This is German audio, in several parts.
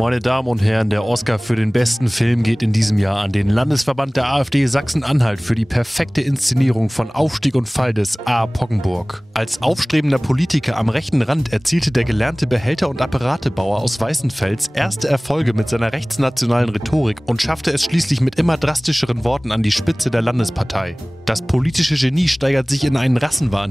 Meine Damen und Herren, der Oscar für den besten Film geht in diesem Jahr an den Landesverband der AfD Sachsen-Anhalt für die perfekte Inszenierung von Aufstieg und Fall des A. Poggenburg. Als aufstrebender Politiker am rechten Rand erzielte der gelernte Behälter- und Apparatebauer aus Weißenfels erste Erfolge mit seiner rechtsnationalen Rhetorik und schaffte es schließlich mit immer drastischeren Worten an die Spitze der Landespartei. Das politische Genie steigert sich in einen Rassenwahn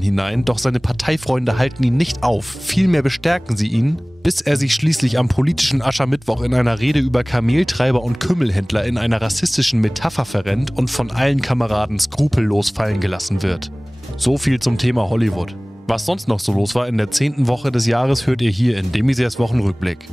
hinein, doch seine Parteifreunde halten ihn nicht auf, vielmehr bestärken sie ihn, bis er sich schließlich am politischen Aschermittwoch in einer Rede über Kameltreiber und Kümmelhändler in einer rassistischen Metapher verrennt und von allen Kameraden skrupellos fallen gelassen wird. So viel zum Thema Hollywood. Was sonst noch so los war in der zehnten Woche des Jahres, hört ihr hier in Demisers Wochenrückblick.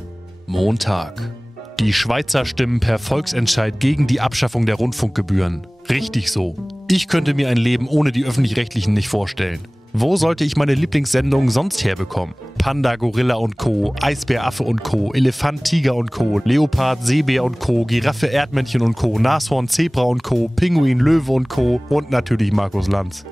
Montag. Die Schweizer stimmen per Volksentscheid gegen die Abschaffung der Rundfunkgebühren. Richtig so. Ich könnte mir ein Leben ohne die öffentlich-rechtlichen nicht vorstellen. Wo sollte ich meine Lieblingssendungen sonst herbekommen? Panda, Gorilla und Co., Eisbär, Affe und Co., Elefant, Tiger und Co., Leopard, Seebär und Co., Giraffe, Erdmännchen und Co., Nashorn, Zebra und Co., Pinguin, Löwe und Co. und natürlich Markus Lanz.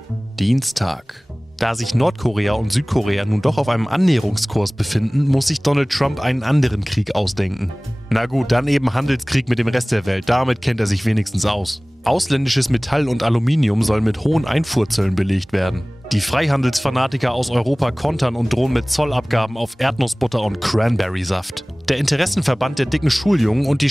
Dienstag. Da sich Nordkorea und Südkorea nun doch auf einem Annäherungskurs befinden, muss sich Donald Trump einen anderen Krieg ausdenken. Na gut, dann eben Handelskrieg mit dem Rest der Welt, damit kennt er sich wenigstens aus. Ausländisches Metall und Aluminium soll mit hohen Einfuhrzöllen belegt werden. Die Freihandelsfanatiker aus Europa kontern und drohen mit Zollabgaben auf Erdnussbutter und Cranberry-Saft. Der Interessenverband der dicken Schuljungen und die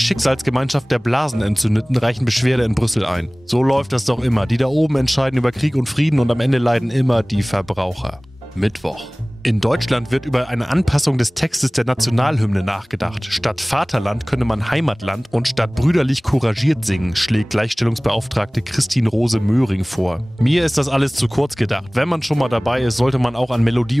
Schicksalsgemeinschaft der Blasenentzündeten reichen Beschwerde in Brüssel ein. So läuft das doch immer. Die da oben entscheiden über Krieg und Frieden und am Ende leiden immer die Verbraucher. Mittwoch. In Deutschland wird über eine Anpassung des Textes der Nationalhymne nachgedacht. Statt Vaterland könne man Heimatland und statt brüderlich couragiert singen, schlägt Gleichstellungsbeauftragte Christine Rose Möhring vor. Mir ist das alles zu kurz gedacht. Wenn man schon mal dabei ist, sollte man auch an Melodie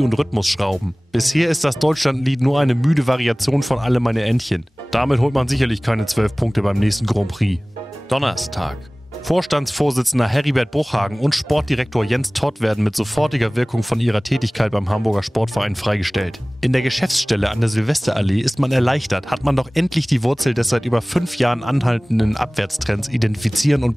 und Rhythmus schrauben. Bisher ist das Deutschlandlied nur eine müde Variation von Alle meine Entchen. Damit holt man sicherlich keine 12 Punkte beim nächsten Grand Prix. Donnerstag. Vorstandsvorsitzender Heribert Bruchhagen und Sportdirektor Jens Todd werden mit sofortiger Wirkung von ihrer Tätigkeit beim Hamburger Sportverein freigestellt. In der Geschäftsstelle an der Silvesterallee ist man erleichtert, hat man doch endlich die Wurzel des seit über fünf Jahren anhaltenden Abwärtstrends identifizieren und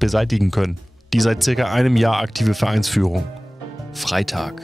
beseitigen können. Die seit circa einem Jahr aktive Vereinsführung. Freitag.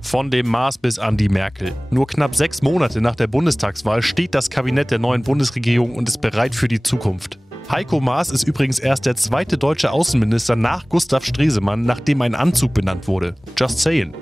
Von dem Mars bis an die Merkel. Nur knapp sechs Monate nach der Bundestagswahl steht das Kabinett der neuen Bundesregierung und ist bereit für die Zukunft. Heiko Maas ist übrigens erst der zweite deutsche Außenminister nach Gustav Stresemann, nachdem ein Anzug benannt wurde. Just saying.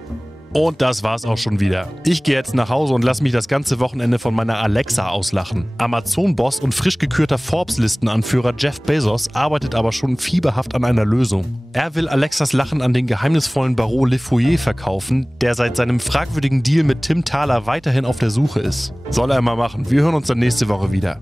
Und das war's auch schon wieder. Ich gehe jetzt nach Hause und lasse mich das ganze Wochenende von meiner Alexa auslachen. Amazon-Boss und frisch gekürter Forbes-Listenanführer Jeff Bezos arbeitet aber schon fieberhaft an einer Lösung. Er will Alexas Lachen an den geheimnisvollen Baron Le Fouillet verkaufen, der seit seinem fragwürdigen Deal mit Tim Thaler weiterhin auf der Suche ist. Soll er mal machen. Wir hören uns dann nächste Woche wieder.